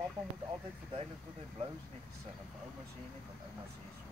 pappa moet altyd verduidelik tot hy blou is in die gesig. En vir ouma sê net wat ouma sê so.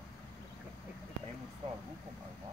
Jy moet vra, hoekom ouma?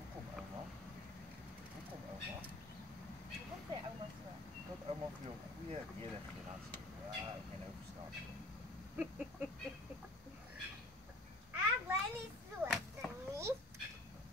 Hoekom ouma? Hoekom ouma? Hoekom sê ouma so? Tot ouma vir jou 'n goeie rede gee dan sê ja, ek kan nou verstaan. Ek wil nie so ding nie.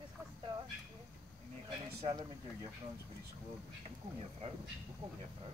Dis frustrasie. En jy gaan dieselfde met jou juffrouens by die skool doen. Hoekom juffrou? Hoekom juffrou?